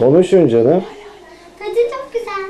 Konuşun canım. Tadı çok güzel.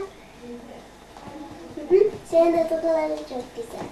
Senin de tadıların çok güzel.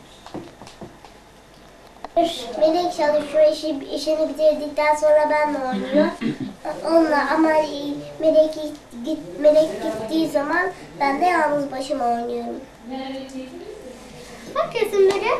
Melek çalışıyor, işi, işini bitirdikten sonra ben de oynuyor. Onunla ama Melek git Melek gittiği zaman ben de yalnız başıma oynuyorum. Bak resimlere.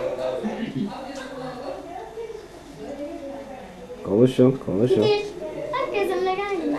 Konuşun, konuşun. Bitir. Bak resimlere aynı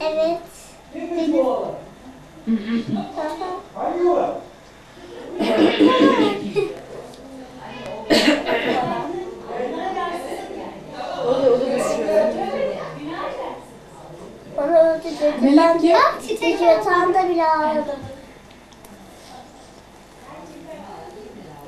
Evet. Benim. Bana Melek ya. bak çiçek yatağında bile ağladım.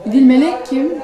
İdil Melek kim?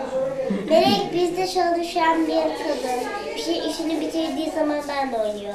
Melek bizde çalışan bir kadın. Bir şey işini bitirdiği zaman ben de oynuyor.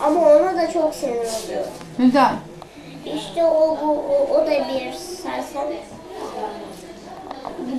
Ama ona da çok sinir oluyor. Neden? İşte o, o, o, da bir sersem.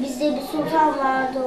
Bizde bir sultan vardı.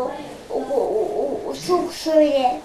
O, o, o, o, çok şöyle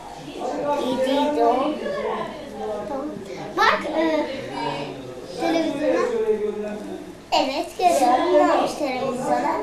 iyiydi o. Bak e, televizyona. Evet görüyorum. Ne olmuş televizyona?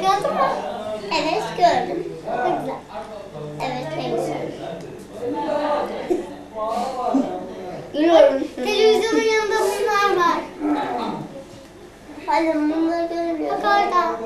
Gördün mü? Evet gördüm. Ne güzel. Evet ne güzel. Görüyorum. Televizyonun yanında bunlar var. Hadi bunları görmüyorum. Bak orada.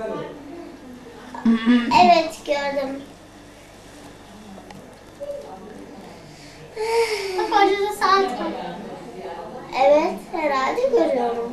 evet gördüm. Bak orada da saat var. Evet herhalde görüyorum.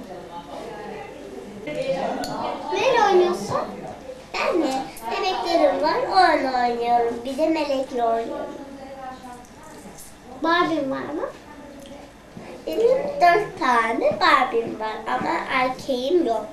Neyle oynuyorsun? Ben mi? Bebeklerim var, onunla oynuyorum. Bir de melekle oynuyorum. Barbie'm var mı? Benim dört tane Barbie'm var ama erkeğim yok.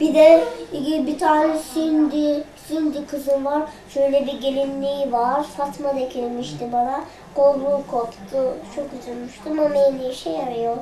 Bir de bir tane Cindy, Cindy kızım var. Şöyle bir gelinliği var. Fatma dikilmişti bana. Kolluğu koptu. Çok üzülmüştüm ama yine işe yarıyor.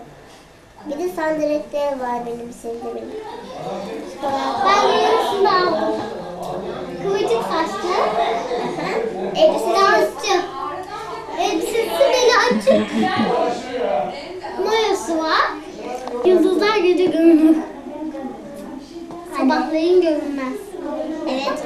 Bir de sandaletler var benim sevdiğim. Ben yarısını aldım. Kıvırcık saçlı. Elbise dansçı. Elbisesi beli açık. Mayası var. Yıldızlar gece görünür. Sabahleyin görünmez.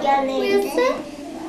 Burası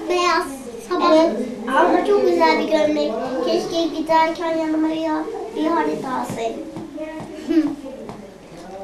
beyaz. Sabah. Evet ama çok güzel bir gömlek. Keşke giderken yanıma ya bir harita alsaydım.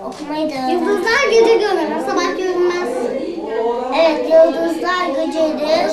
Okumayı da. Yıldızlar gece görünür, sabah görünmez. Evet, yıldızlar gecedir.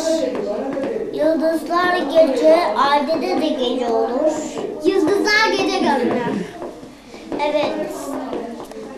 Yıldızlar gece, ayda de de gece olur. Yıldızlar gece görünür. Evet.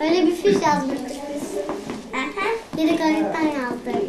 Öyle bir fiş yazmıştık biz. Aha. Biri kayıttan yazdı. evet.